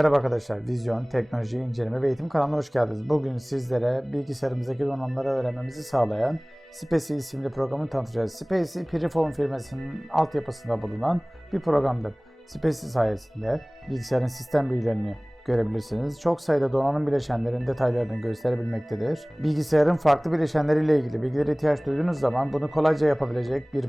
Merhaba arkadaşlar, Vizyon, Teknoloji, İnceleme ve Eğitim kanalına hoş geldiniz. Bugün sizlere bilgisayarımızdaki donanımları öğrenmemizi sağlayan Spacey isimli programı tanıtacağız. Spacey, Piriform firmasının altyapısında bulunan bir programdır. Spacey sayesinde bilgisayarın sistem bilgilerini görebilirsiniz. Çok sayıda donanım bileşenlerin detaylarını gösterebilmektedir. Bilgisayarın farklı bileşenleriyle ilgili bilgilere ihtiyaç duyduğunuz zaman bunu kolayca yapabilecek bir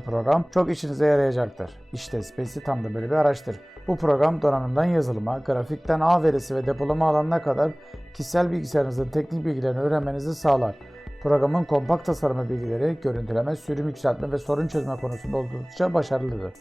program çok işinize yarayacaktır. İşte Spacey tam da böyle bir araçtır. Bu program donanımdan yazılıma, grafikten ağ verisi ve depolama alanına kadar kişisel bilgisayarınızın teknik bilgilerini öğrenmenizi sağlar. Programın kompakt tasarımı bilgileri, görüntüleme, sürüm yükseltme ve sorun çözme konusunda oldukça başarılıdır.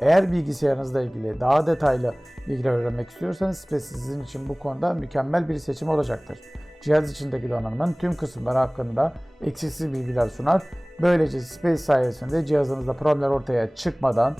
Eğer bilgisayarınızla ilgili daha detaylı bilgiler öğrenmek istiyorsanız Space sizin için bu konuda mükemmel bir seçim olacaktır. Cihaz içindeki donanımın tüm kısımları hakkında eksiksiz bilgiler sunar. Böylece Space sayesinde cihazınızda problemler ortaya çıkmadan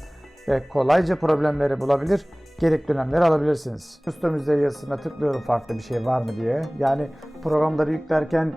ve kolayca problemleri bulabilir, gerekli önlemleri alabilirsiniz. Üstümüzde yazısına tıklıyorum farklı bir şey var mı diye. Yani programları yüklerken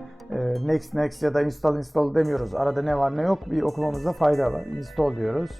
next next ya da install install demiyoruz. Arada ne var ne yok bir okumamızda fayda var. Install diyoruz.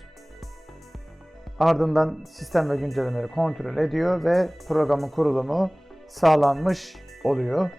Ardından sistem ve güncellemeleri kontrol ediyor ve programın kurulumu sağlanmış oluyor.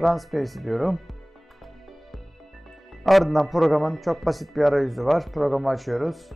Run Space diyorum. Ardından programın çok basit bir arayüzü var. Programı açıyoruz.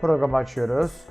Programı açıyoruz.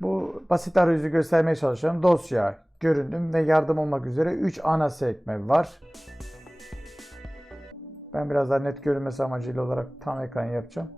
Bu basit arayüzü göstermeye çalışıyorum. Dosya, görünüm ve yardım olmak üzere 3 ana sekme var. Ben biraz daha net görünmesi amacıyla olarak tam ekran yapacağım.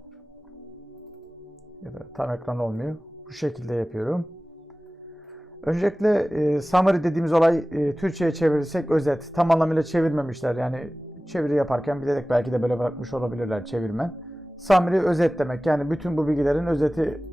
Ya da tam ekran olmuyor. Bu şekilde yapıyorum. Öncelikle e, summary dediğimiz olay e, Türkçe'ye çevirirsek özet. Tam anlamıyla çevirmemişler. Yani çeviri yaparken bilerek belki de böyle bırakmış olabilirler çevirmen. Summary özet demek. Yani bütün bu bilgilerin özeti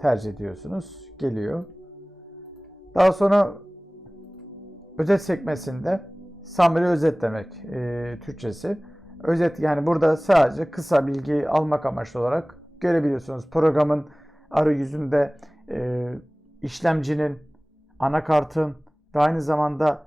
tercih ediyorsunuz. Geliyor. Daha sonra özet sekmesinde summary özet demek e, Türkçesi. Özet yani burada sadece kısa bilgi almak amaçlı olarak görebiliyorsunuz. Programın arayüzünde e, işlemcinin, anakartın ve aynı zamanda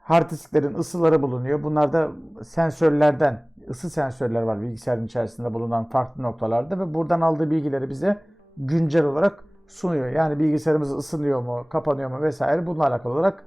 hard disklerin ısıları bulunuyor. Bunlarda sensörlerden, ısı sensörler var bilgisayarın içerisinde bulunan farklı noktalarda ve buradan aldığı bilgileri bize güncel olarak sunuyor. Yani bilgisayarımız ısınıyor mu, kapanıyor mu vesaire bununla alakalı olarak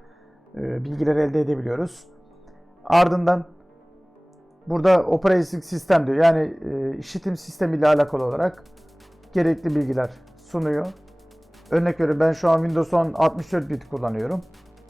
e, bilgileri elde edebiliyoruz. Ardından burada operating sistem diyor. Yani e, işletim sistemi ile alakalı olarak gerekli bilgiler sunuyor. Örnek veriyorum ben şu an Windows 10 64 bit kullanıyorum.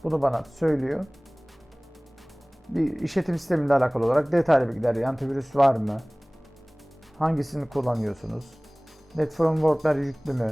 Bunu bana söylüyor. Bir işletim sistemiyle alakalı olarak detaylı bilgiler. Antivirüs var mı? Hangisini kullanıyorsunuz? Net Framework'lar yüklü mü?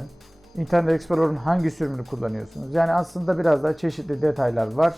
Internet Explorer'ın hangi sürümünü kullanıyorsunuz? Yani aslında biraz daha çeşitli detaylar var.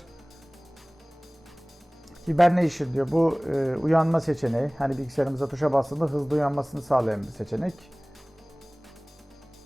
Hibernation diyor. Bu e, uyanma seçeneği. Hani bilgisayarımıza tuşa bastığında hızlı uyanmasını sağlayan bir seçenek.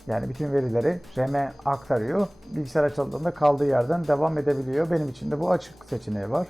Yani bütün verileri RAM'e aktarıyor. Bilgisayar açıldığında kaldığı yerden devam edebiliyor. Benim için de bu açık seçeneği var.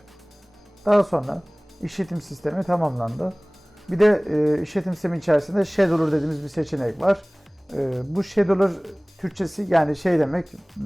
Daha sonra işletim sistemi tamamlandı. Bir de e, işletim sistemi içerisinde scheduler dediğimiz bir seçenek var. E, bu scheduler Türkçesi yani şey demek hmm,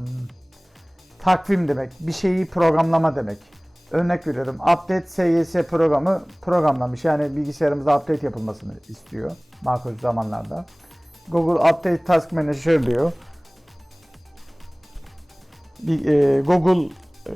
takvim demek. Bir şeyi programlama demek. Örnek veriyorum. Update SYS programı programlamış. Yani bilgisayarımızda update yapılmasını istiyor makul zamanlarda. Google Update Task Manager diyor. Bir, e, Google e,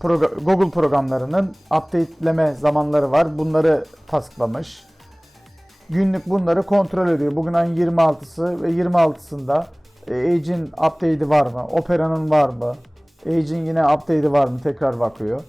proga- Google programlarının updateleme zamanları var. Bunları tasklamış. Günlük bunları kontrol ediyor. Bugün ayın 26'sı ve 26'sında e, Age'in update'i var mı? Opera'nın var mı? Age'in yine update'i var mı? Tekrar bakıyor.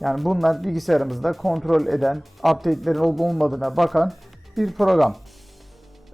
Yani bunlar bilgisayarımızda kontrol eden, update'lerin olup olmadığına bakan bir program.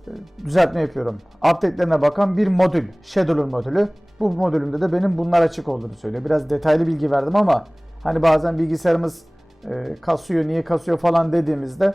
E, Düzeltme yapıyorum. Update'lerine bakan bir modül. Scheduler modülü. Bu modülümde de benim bunlar açık olduğunu söylüyor. Biraz detaylı bilgi verdim ama hani bazen bilgisayarımız e, kasıyor, niye kasıyor falan dediğimizde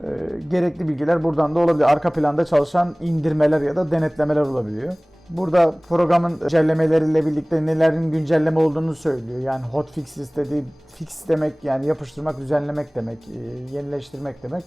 e, gerekli bilgiler buradan da olabilir. Arka planda çalışan indirmeler ya da denetlemeler olabiliyor. Burada programın güncellemeleriyle birlikte nelerin güncelleme olduğunu söylüyor. Yani hotfix istediği fix demek yani yapıştırmak, düzenlemek demek, e, yenileştirmek demek.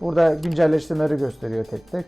Burada güncelleştirmeleri gösteriyor tek tek.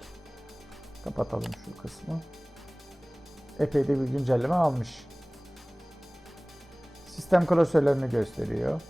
Kapatalım şu kısmı. Epey de bir güncelleme almış. Sistem klasörlerini gösteriyor.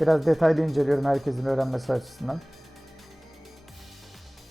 Biraz detaylı inceliyorum herkesin öğrenmesi açısından.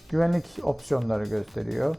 Güvenlik opsiyonları gösteriyor.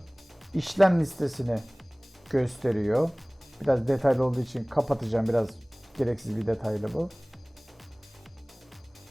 İşlem listesini gösteriyor. Biraz detaylı olduğu için kapatacağım. Biraz gereksiz bir detaylı bu.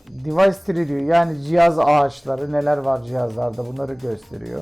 Device tree diyor. Yani cihaz ağaçları neler var cihazlarda bunları gösteriyor.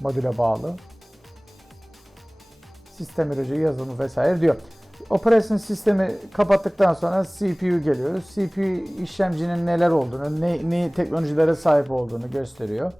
Modüle bağlı. Sistem ilacı yazılımı vesaire diyor. Operasyon sistemi kapattıktan sonra CPU geliyoruz. CPU işlemcinin neler olduğunu, ne, ne teknolojilere sahip olduğunu gösteriyor.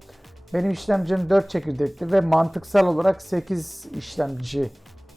Benim işlemcim 4 çekirdekli ve mantıksal olarak 8 işlemci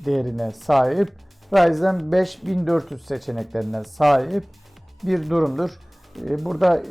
değerine sahip. Ryzen 5 1400 seçeneklerine sahip bir durumdur. Ee, Burada e,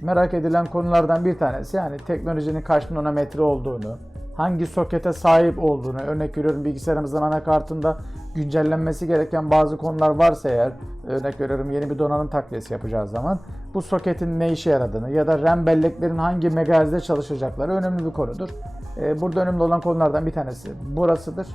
merak edilen konulardan bir tanesi yani teknolojinin kaç nanometre olduğunu, hangi sokete sahip olduğunu, örnek veriyorum bilgisayarımızın anakartında güncellenmesi gereken bazı konular varsa eğer, örnek veriyorum yeni bir donanım takviyesi yapacağız zaman bu soketin ne işe yaradığını ya da RAM belleklerin hangi megahertz'de çalışacakları önemli bir konudur. Ee, Burada önemli olan konulardan bir tanesi burasıdır.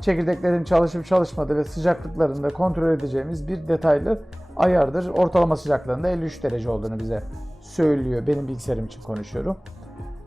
Çekirdeklerin çalışıp çalışmadığı ve sıcaklıklarını da kontrol edeceğimiz bir detaylı ayardır. Ortalama sıcaklığında 53 derece olduğunu bize söylüyor. Benim bilgisayarım için konuşuyorum.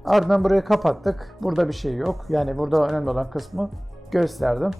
Ardından burayı kapattık. Burada bir şey yok. Yani burada önemli olan kısmı gösterdim.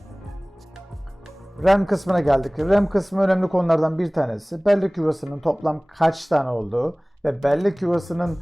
RAM kısmına geldik. RAM kısmı önemli konulardan bir tanesi. Bellek yuvasının toplam kaç tane olduğu ve bellek yuvasının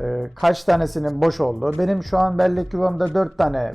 e, kaç tanesinin boş olduğu. Benim şu an bellek yuvamda 4 tane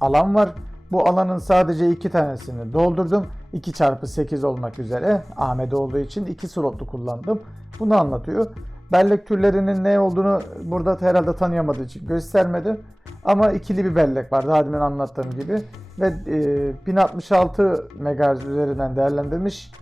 alan var. Bu alanın sadece 2 tanesini doldurdum. 2 çarpı 8 olmak üzere Ahmet olduğu için 2 slotlu kullandım. Bunu anlatıyor. Bellek türlerinin ne olduğunu burada herhalde tanıyamadığı için göstermedi. Ama ikili bir bellek var daha demin anlattığım gibi. Ve e, 1066 MHz üzerinden değerlendirmiş.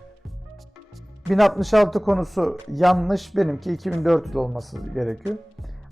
1066 konusu yanlış. Benimki 2400 olması gerekiyor.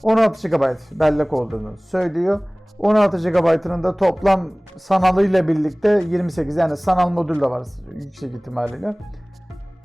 16 GB bellek olduğunu söylüyor. 16 GB'ının da toplam sanalıyla birlikte 28 yani sanal modül de var yüksek ihtimalle.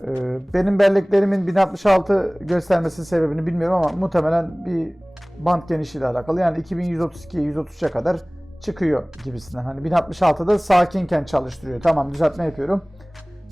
Ee, Benim belleklerimin 1066 göstermesi sebebini bilmiyorum ama muhtemelen bir band genişliği ile alakalı. Yani 2132 133'e kadar çıkıyor gibisinden. Hani 1066'da sakinken çalıştırıyor. Tamam düzeltme yapıyorum.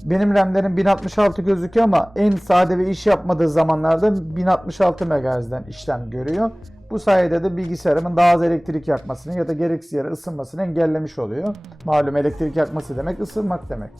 Benim RAM'lerim 1066 gözüküyor ama en sade ve iş yapmadığı zamanlarda 1066 MHz'den işlem görüyor. Bu sayede de bilgisayarımın daha az elektrik yakmasını ya da gereksiz yere ısınmasını engellemiş oluyor. Malum elektrik yakması demek ısınmak demek.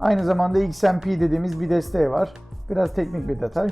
Aynı zamanda XMP dediğimiz bir desteği var. Biraz teknik bir detay.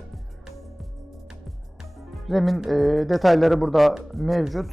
RAM'in e, detayları burada mevcut.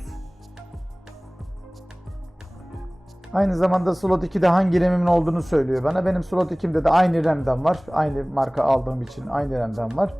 Aynı zamanda slot 2'de hangi RAM'imin olduğunu söylüyor bana. Benim slot 2'imde de aynı RAM'den var. Aynı marka aldığım için aynı RAM'den var.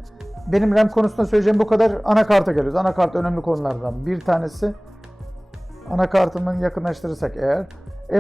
Benim RAM konusunda söyleyeceğim bu kadar. Anakarta geliyoruz. Anakart önemli konulardan bir tanesi. Anakartımın yakınlaştırırsak eğer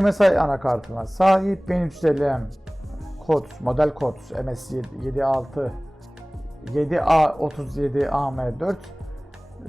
MSI anakartıma sahip 1350M kod, model kod MS76 7A37 AM4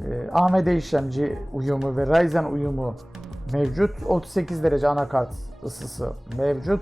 e, AMD işlemci uyumu ve Ryzen uyumu mevcut. 38 derece anakart ısısı mevcut.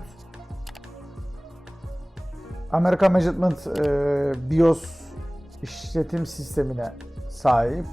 American Management e, BIOS işletim sistemine sahip.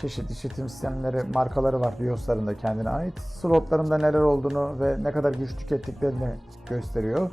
Çeşitli işletim sistemleri, markaları var BIOS'larında kendine ait. Slotlarında neler olduğunu ve ne kadar güç tükettiklerini gösteriyor.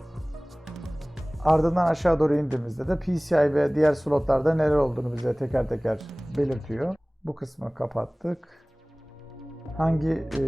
Ardından aşağı doğru indiğimizde de PCI ve diğer slotlarda neler olduğunu bize teker teker belirtiyor. Bu kısmı kapattık. Hangi e,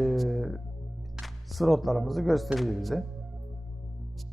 slotlarımızı gösteriyor bize.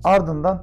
Ardından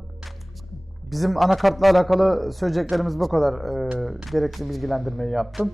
bizim anakartla alakalı söyleyeceklerimiz bu kadar. E, gerekli bilgilendirmeyi yaptım.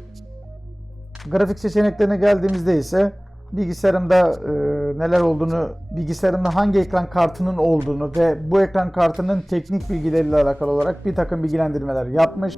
Grafik seçeneklerine geldiğimizde ise bilgisayarımda e, neler olduğunu, bilgisayarımda hangi ekran kartının olduğunu ve bu ekran kartının teknik bilgileriyle alakalı olarak bir takım bilgilendirmeler yapmış.